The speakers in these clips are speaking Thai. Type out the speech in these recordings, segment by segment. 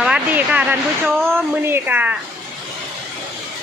สวัสดีค่ะท่านผู้ชมมื้อนี้กะ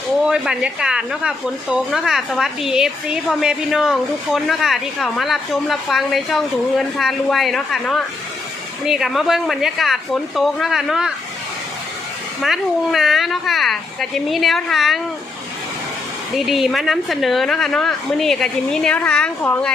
โอ้ยบรรยากาศเนาะค่ะฝนตกเนาะค่ะ สวัสดีเอฟซีพ่อแม่พี่น้องทุกคนเนาะค่ะ ที่เข้ามารับชมรับฟังในช่องถุงเงินพารวยเนาะค่ะเนาะนี่กับมาเบิ่งบรรยากาศฝนตกเนาะค่ะเนาะมาทุงนะเนาะค่ะก็จะมีแนวทางดีๆ มานำเสนอเนาะค่ะเนาะมื้อนี้ก็จะมีแนวทางของไอ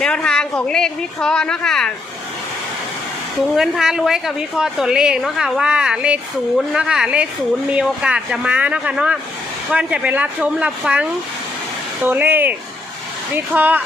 แนวทางของเลขวิเคราะห์เนาะค่ะ ถุงเงินพารวยกับวิเคราะห์ตัวเลขเนาะค่ะว่าเลขศูนย์เนาะค่ะเลขศูนย์มีโอกาสจะมาเนาะค่ะเนาะก่อนจะไปรับชมรับฟังตัวเลข วิเคราะห์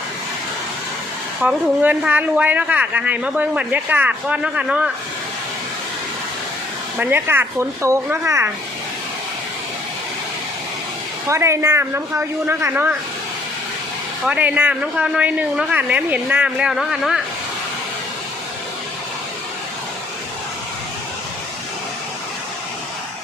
ของถุงเงินพารวยเนาะค่ะก็ให้มาเบิ่งบรรยากาศก่อนเนาะค่ะเนาะบรรยากาศฝนตกเนาะค่ะพอได้น้ำน้ำเขาอยู่เนาะค่ะเนาะพอได้น้ำน้ำเขาน้อยหนึ่งเนาะค่ะแหนมเห็นน้ำแล้วเนาะค่ะเนาะ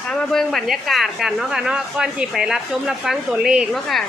พา มาเบิ่งบรรยากาศกันเนาะค่ะเนาะก่อนที่ไปรับชมรับฟังตัวเลขเนาะค่ะ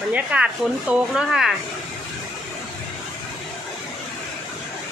บรรยากาศฝนตกเนาะค่ะ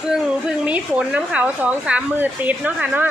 พึ่งพึ่งมีฝนน้ำเขาสองสามมือติดเนาะค่ะเนาะ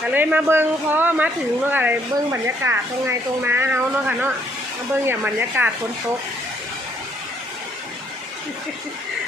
ก็เลยมาเบิ่งพอมาถึงเนาะค่ะเลยเบิ่งบรรยากาศตรงไงตรงน้าเฮาเนาะค่ะเนาะมาเบิ่งอย่างบรรยากาศฝนตก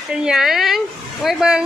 เป็นยังไว้เบิ่ง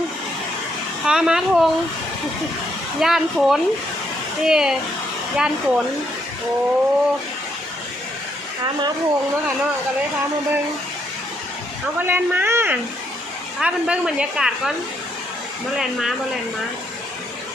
พามาทง ย่านฝนนี่ย่านฝน โอ้พามาทงเนาะค่ะเนาะก็เลยพามาเบิงเอาบอลแลนมาพามันเบิงบรรยากาศก่อนบอลแลนมาบอลแลนมา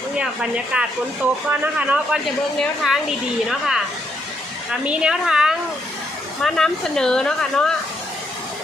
ต้องอยากบรรยากาศฝนตกก่อนนะคะเนาะก่อนจะเบิงแนวทางดีๆเนาะค่ะมีแนวทางมานำเสนอเนาะค่ะเนาะ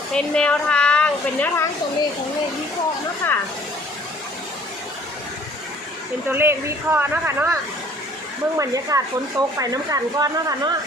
เป็นแนวทางเป็นแนวทางตัวเลขของเลขวิเคราะห์เนาะค่ะ เป็นตัวเลขวิเคราะห์เนาะค่ะเนาะเบื้องบรรยากาศฝนตกไปน้ำกันก่อนเนาะค่ะเนาะ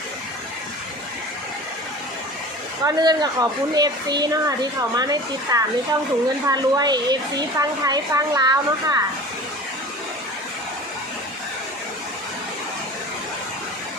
ก่อนอื่นก็ขอบคุณเอฟซีเนาะค่ะที่เข้ามาในติดตามในช่องถุงเงินพารวยเอฟซีฟังไทยฟังลาวเนาะค่ะ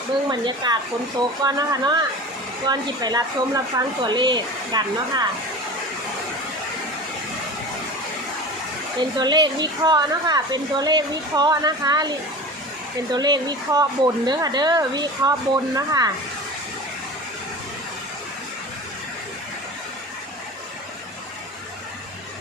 เบื้องบรรยากาศฝนตกก่อนเนาะค่ะเนาะก่อนที่ไปรับชมรับฟังตัวเลขกันเนาะค่ะ เป็นตัวเลขวิเคราะห์นะคะเป็นตัวเลขวิเคราะห์นะคะ เป็นตัวเลขวิเคราะห์บนเด้อค่ะเด้อวิเคราะห์บนนะคะ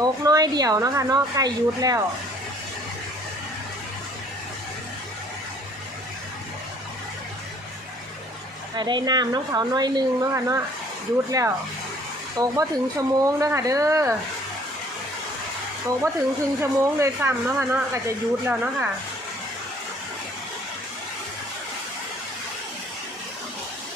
ตกน้อยเดียวเนาะคะเนาะใกล้ยุดแล้วไปได้น้ำน้องเขาน้อยนึงเนาะค่ะเนาะยุดแล้ว ตกมาถึงชั่วโมงเนาะคะเด้อ ตกมาถึงครึ่งชั่วโมงเลยซ้ำเนาะค่ะเนาะก็จะยุดแล้วเนาะค่ะ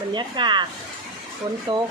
บรรยากาศฝนตก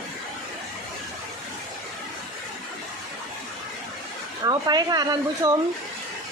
เอาไปค่ะท่านผู้ชม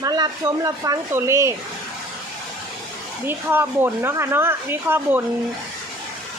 มารับชมรับฟังตัวเลข วิเคราะห์บนเนาะค่ะเนาะวิเคราะห์บน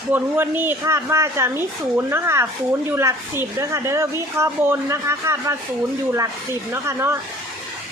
บนงวดนี้คาดว่าจะมีศูนย์เนาะค่ะศูนย์อยู่หลักสิบเด้อค่ะเด้อวิเคราะห์บนนะคะ คาดว่าศูนย์อยู่หลักสิบเนาะค่ะเนาะ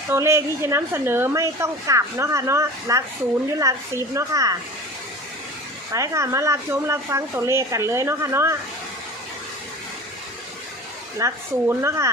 ตัวเลขที่จะนำเสนอไม่ต้องกลับเนาะค่ะเนาะหลักศูนย์อยู่หลักสิบเนาะค่ะ ไปค่ะมารับชมรับฟังตัวเลขกันเลยเนาะค่ะเนาะหลักศูนย์เนาะค่ะ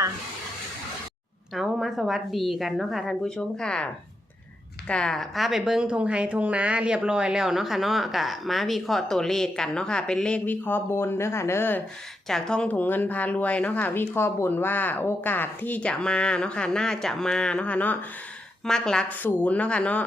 เอามาสวัสดีกันเนาะค่ะท่านผู้ชมค่ะกะพาไปเบิ้งทงไฮทงนาเรียบร้อยแล้วเนาะค่ะเนาะกะมาวิเคราะห์ตัวเลขกันเนาะค่ะ เป็นเลขวิเคราะห์บนเนาะค่ะเน้อจากท่องถุงเงินพารวยเนาะค่ะ วิเคราะห์บนว่าโอกาสที่จะมาเนาะค่ะน่าจะมาเนาะค่ะเนาะมักหลักศูนย์เนาะค่ะเนาะ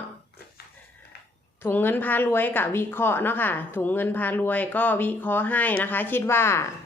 ถุงเงินพารวยกับวิเคราะห์เนาะค่ะ ถุงเงินพารวยก็วิเคราะห์ให้นะคะ คิดว่า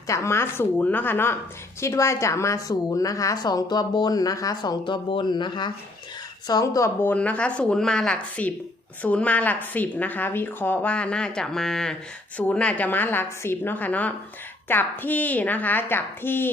จะมาศูนย์เนาะค่ะเนาะคิดว่าจะมาศูนย์นะคะสองตัวบนนะคะสองตัวบนนะคะสองตัวบนนะคะศูนย์มาหลักสิบศูนย์มาหลักสิบนะคะ วิเคราะห์ว่าน่าจะมาศูนย์น่าจะมาหลักสิบเนาะค่ะเนาะจับที่นะคะ จับที่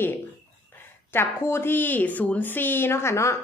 จับคู่ที่ศูนย์สี่เนาะค่ะเนาะ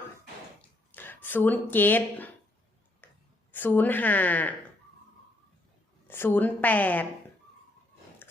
ศูนย์เจ็ดศูนย์ห้า ศูนย์แปด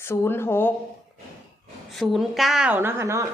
ศูนย์หกศูนย์เก้าเนาะค่ะเนาะ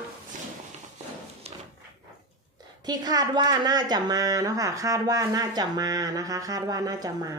ที่คาดว่าน่าจะมาเนาะค่ะ คาดว่าน่าจะมานะคะ คาดว่าน่าจะมา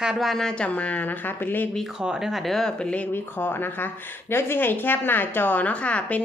คาดว่าน่าจะมานะคะ เป็นเลขวิเคราะห์เด้อค่ะ เด้อเป็นเลขวิเคราะห์นะคะ เดี๋ยวจะให้แคปหน้าจอเนาะค่ะ เป็น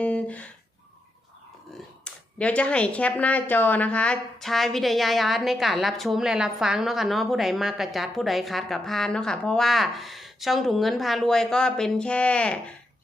เดี๋ยวจะให้แคปหน้าจอนะคะ ใช้วิทยาญาณในการรับชมและรับฟังเนาะค่ะเนาะผู้ใดมากระจัดผู้ใดคัดกับพานเนาะค่ะ เพราะว่าช่องถุงเงินพารวยก็เป็นแค่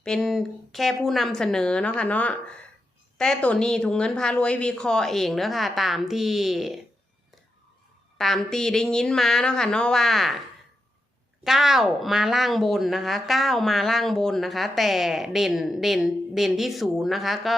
เป็นแค่ผู้นำเสนอเนาะค่ะเนาะแต่ตัวนี้ถุงเงินพารวยวิเคราะห์เองเด้อค่ะ ตามที่ ตามตีได้ยินมาเนาะค่ะเนาะว่าเก้ามาล่างบนนะคะเก้ามาล่างบนนะคะ แต่เด่นเด่นเด่นที่ศูนย์นะคะ ก็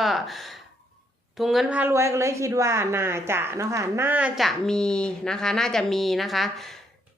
ถุงเงินพารวยก็เลยคิดว่าน่าจะเนาะค่ะน่าจะมีนะคะ น่าจะมีนะคะ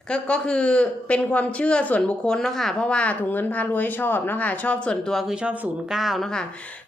ก็ก็คือเป็นความเชื่อส่วนบุคคลเนาะค่ะเพราะว่าถุงเงินพารวยชอบเนาะค่ะชอบส่วนตัวคือชอบศูนย์เก้าเนาะค่ะ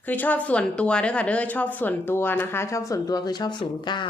คือชอบส่วนตัวเด้อค่ะเด้อชอบส่วนตัวนะคะ ชอบส่วนตัวคือชอบศูนย์เก้า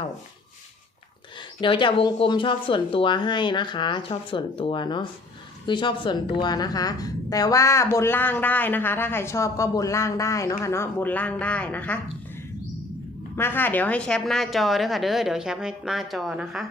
เดี๋ยวจะวงกลมชอบส่วนตัวให้นะคะ ชอบส่วนตัวเนาะคือชอบส่วนตัวนะคะ แต่ว่าบนล่างได้นะคะ ถ้าใครชอบก็บนล่างได้เนาะค่ะเนาะบนล่างได้นะคะ มาค่ะ เดี๋ยวให้แคปหน้าจอเด้อค่ะ เด้อเดี๋ยวแคปให้หน้าจอนะคะ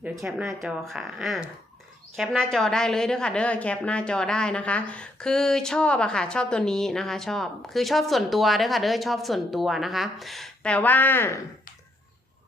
เดี๋ยวแคปหน้าจอค่ะอ่าแคปหน้าจอได้เลยเด้อค่ะเด้อแคปหน้าจอได้นะคะ คือชอบอะค่ะ ชอบตัวนี้นะคะ ชอบคือชอบส่วนตัวเด้อค่ะเด้อชอบส่วนตัวนะคะ แต่ว่า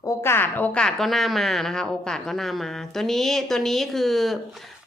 โอกาสโอกาสก็น่ามานะคะ โอกาสก็น่ามา ตัวนี้ตัวนี้คือ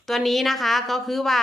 ตัวนี้นะคะก็คือว่า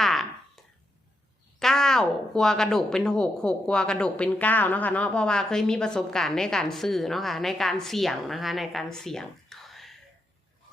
เก้ากลัวกระดกเป็นหกหกกลัวกระดกเป็นเก้าเนาะค่ะเนาะเพราะว่าเคยมีประสบการณ์ในการซื้อเนาะค่ะในการเสี่ยงนะคะในการเสี่ยง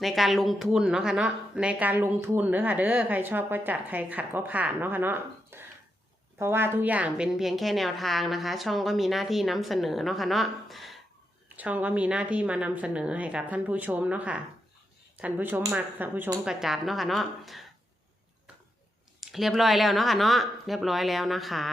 ในการลงทุนเนาะค่ะเนาะในการลงทุนเด้อค่ะเด้อใครชอบก็จัดใครขัดก็ผ่านเนาะค่ะเนาะเพราะว่าทุกอย่างเป็นเพียงแค่แนวทางนะคะ ช่องก็มีหน้าที่นำเสนอเนาะค่ะเนาะช่องก็มีหน้าที่มานำเสนอให้กับท่านผู้ชมเนาะค่ะท่านผู้ชมมักท่านผู้ชมกระจัดเนาะค่ะเนาะ เรียบร้อยแล้วเนาะค่ะเนาะเรียบร้อยแล้วนะคะ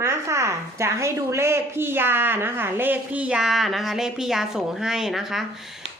มาค่ะ จะให้ดูเลขพี่ยานะคะ เลขพี่ยานะคะ เลขพี่ยาส่งให้นะคะ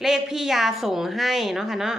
เลขพี่ยาส่งให้เนาะค่ะเนาะ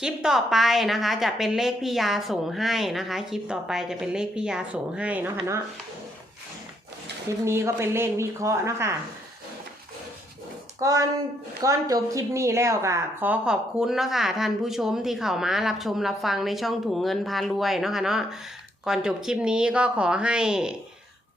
คลิปต่อไปนะคะ จะเป็นเลขพี่ยาส่งให้นะคะ คลิปต่อไปจะเป็นเลขพี่ยาส่งให้เนาะค่ะเนาะคลิปนี้ก็เป็นเลขวิเคราะห์เนาะค่ะ ก่อนก่อนจบคลิปนี้แล้วก็ขอขอบคุณเนาะค่ะท่านผู้ชมที่เข้ามารับชมรับฟังในช่องถุงเงินพารวยเนาะค่ะเนาะก่อนจบคลิปนี้ก็ขอให้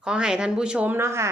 ขอให้ท่านผู้ชมเนาะค่ะ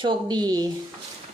โชคดี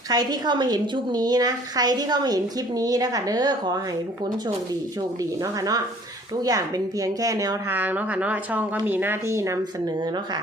ใครที่เข้ามาเห็นชุปนี้นะใครที่เข้ามาเห็นคลิปนี้นะคะเด้อขอให้ทุกคนโชคดีโชคดีเนาะค่ะเนาะทุกอย่างเป็นเพียงแค่แนวทางเนาะค่ะเนาะช่องก็มีหน้าที่นำเสนอเนาะค่ะ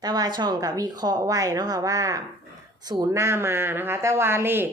แต่ว่าช่องกับวิเคราะห์ไว้เนาะค่ะว่า ศูนย์หน้ามานะคะ แต่ว่าเลข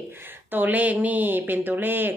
ตัวเลขนี่เป็นตัวเลข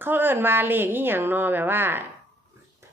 เขาเอิ่นว่าเลขนี่อย่างนอแบบว่า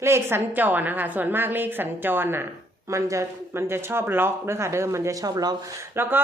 เลขสัญจรนะคะ ส่วนมากเลขสัญจรน่ะ มันจะมันจะชอบล็อกด้วยค่ะ เดิมมันจะชอบล็อก แล้วก็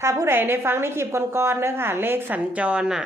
ถ้าผู้ใดในฟังในคลิปก่อนๆด้อค่ะ เลขสัญจรน่ะ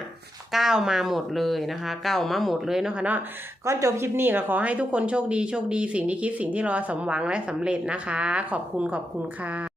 ก้าวมาหมดเลยนะคะก้าวมาหมดเลยเนาะค่ะเนาะก่อนจบคลิปนี้ก็ขอให้ทุกคนโชคดีโชคดีสิ่งที่คิดสิ่งที่รอสมหวังและสำเร็จนะคะ ขอบคุณขอบคุณค่ะ